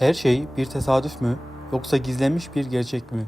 Her şey bir tesadüf mü yoksa gizlenmiş bir gerçek mi?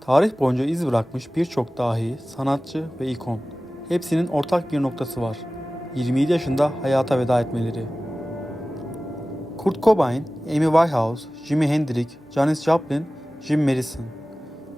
Tarih boyunca iz bırakmış birçok dahi, sanatçı ve ikon. Hepsinin ortak bir noktası var. 27 yaşında hayata veda etmeleri. Kurt Cobain, Amy Winehouse, Jimi Hendrix, Janis Joplin, Jim Morrison.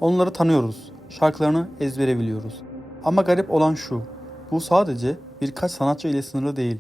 Onları tanıyoruz, şarkılarını ezbere biliyoruz. Ama garip olan şu, bu sadece birkaç sanatçı ile sınırlı değil.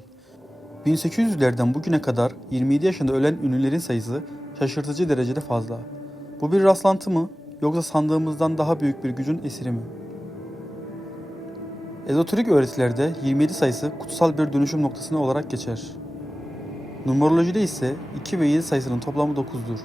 1800'lerden bugüne kadar 27 yaşında ölen ünlülerin sayısı şaşırtıcı derecede fazla. Bu bir rastlantı mı yoksa sandığımızdan daha büyük bir gücün esiri mi? Ezoterik öğretilerde 27 sayısı kutsal bir dönüşüm noktasını olarak geçer. Numerolojide ise 2 ve 7 sayısının toplamı 9'dur.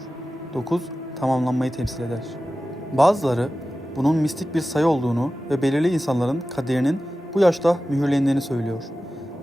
9 tamamlanmayı temsil eder. Bazıları bunun mistik bir sayı olduğunu ve belirli insanların kaderinin bu yaşta mühürlendiğini söylüyor.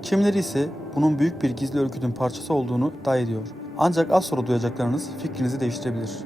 Kimileri ise bunun büyük bir gizli örgütün parçası olduğunu iddia ediyor. Ancak az sonra duyacaklarınız fikrinizi değiştirebilir.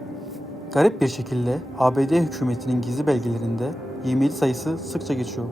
Garip bir şekilde ABD hükümetinin gizli belgelerinde 27 sayısı sıkça geçiyor.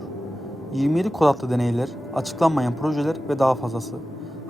27 kod adlı deneyler, açıklanmayan projeler ve daha fazlası.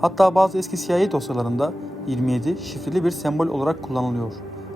Hatta bazı eski CIA dosyalarında 27 şifreli bir sembol olarak kullanılıyor.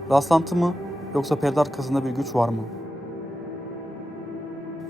Rastlantı mı yoksa perde arkasında bir güç var mı?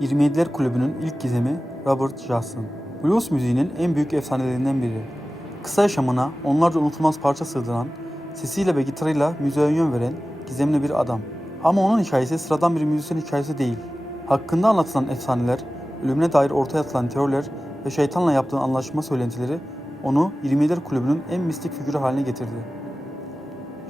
27'ler kulübünün ilk gizemi Robert Johnson. Blues müziğinin en büyük efsanelerinden biri. Kısa yaşamına onlarca unutulmaz parça sığdıran, sesiyle ve gitarıyla müziğe yön veren gizemli bir adam. Ama onun hikayesi sıradan bir müzisyen hikayesi değil. Hakkında anlatılan efsaneler, ölümüne dair ortaya atılan teoriler ve şeytanla yaptığı anlaşma söylentileri onu 27'ler kulübünün en mistik figürü haline getirdi.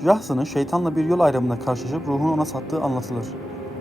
Johnson'ın şeytanla bir yol ayrımında karşılaşıp ruhunu ona sattığı anlatılır.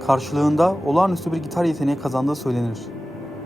Karşılığında olağanüstü bir gitar yeteneği kazandığı söylenir.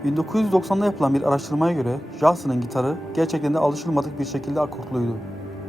1990'da yapılan bir araştırmaya göre Johnson'ın gitarı gerçekten de alışılmadık bir şekilde akortluydu.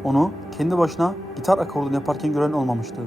Onu kendi başına gitar akordunu yaparken gören olmamıştı.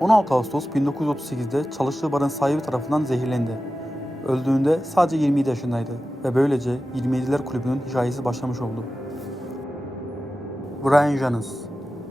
16 Ağustos 1938'de çalıştığı barın sahibi tarafından zehirlendi. Öldüğünde sadece 27 yaşındaydı ve böylece 27'ler kulübünün hikayesi başlamış oldu. Brian Jones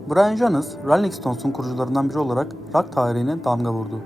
Brian Jones, Rolling Stones'un kurucularından biri olarak rock tarihine damga vurdu.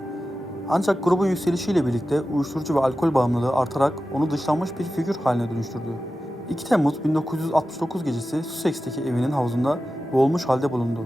Ancak grubun yükselişiyle birlikte uyuşturucu ve alkol bağımlılığı artarak onu dışlanmış bir figür haline dönüştürdü. 2 Temmuz 1969 gecesi Sussex'teki evinin havuzunda boğulmuş halde bulundu.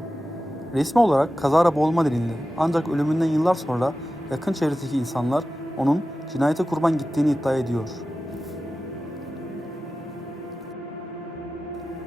Resmi olarak kazara boğulma denildi ancak ölümünden yıllar sonra yakın çevredeki insanlar onun cinayete kurban gittiğini iddia ediyor.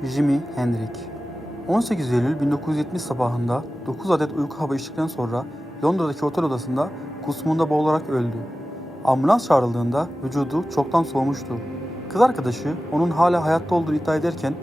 Jimi Hendrix 18 Eylül 1970 sabahında 9 adet uyku hapı içtikten sonra Londra'daki otel odasında kusmunda boğularak öldü. Ambulans çağrıldığında vücudu çoktan soğumuştu. Kız arkadaşı onun hala hayatta olduğunu iddia ederken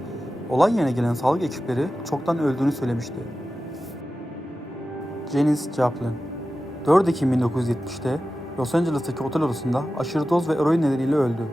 olay yerine gelen sağlık ekipleri çoktan öldüğünü söylemişti. Janis Joplin 4 Ekim 1970'te Los Angeles'taki otel odasında aşırı doz ve eroin nedeniyle öldü.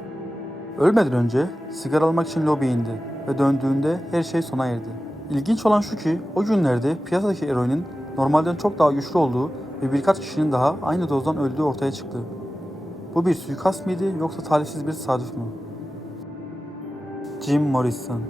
Ölmeden önce sigara almak için lobiye indi ve döndüğünde her şey sona erdi. İlginç olan şu ki o günlerde piyasadaki eroinin normalden çok daha güçlü olduğu ve birkaç kişinin daha aynı dozdan öldüğü ortaya çıktı. Bu bir suikast mıydı yoksa talihsiz bir tesadüf mü? Jim Morrison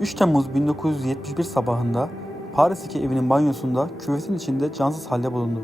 3 Temmuz 1971 sabahında Paris'teki evinin banyosunda küvetin içinde cansız halde bulundu.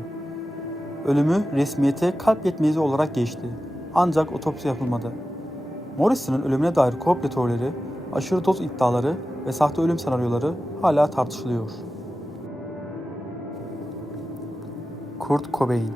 Ölümü resmiyete kalp yetmezi olarak geçti. Ancak otopsi yapılmadı. Morrison'ın ölümüne dair komplo teorileri, aşırı doz iddiaları ve sahte ölüm senaryoları hala tartışılıyor. Kurt Cobain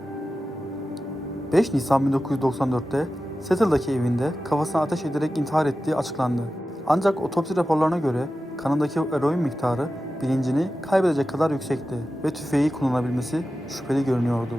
5 Nisan 1994'te Seattle'daki evinde kafasına ateş ederek intihar ettiği açıklandı. Ancak otopsi raporlarına göre kanındaki eroin miktarı bilincini kaybedecek kadar yüksekti ve tüfeği kullanabilmesi şüpheli görünüyordu.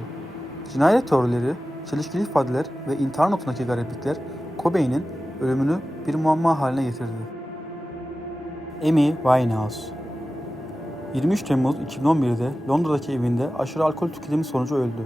Cinayet teorileri, çelişkili ifadeler ve intihar notundaki gariplikler Cobain'in ölümünü bir muamma haline getirdi. Amy Winehouse 23 Temmuz 2011'de Londra'daki evinde aşırı alkol tüketimi sonucu öldü.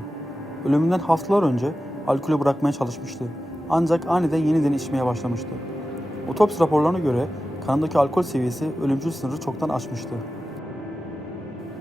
Ölümünden haftalar önce alkolü bırakmaya çalışmıştı. Ancak aniden yeniden içmeye başlamıştı. Otopsi raporlarına göre kanındaki alkol seviyesi ölümcül sınırı çoktan aşmıştı.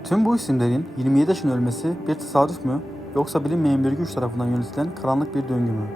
Tüm bu isimlerin 27 yaşında ölmesi bir tesadüf mü yoksa bilinmeyen bir güç tarafından yönetilen karanlık bir döngü mü?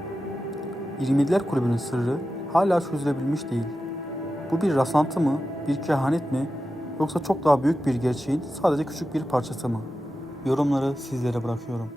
27'ler kulübünün sırrı hala çözülebilmiş değil. Bu bir rastlantı mı, bir kehanet mi yoksa çok daha büyük bir gerçeğin sadece küçük bir parçası mı? Yorumları sizlere bırakıyorum.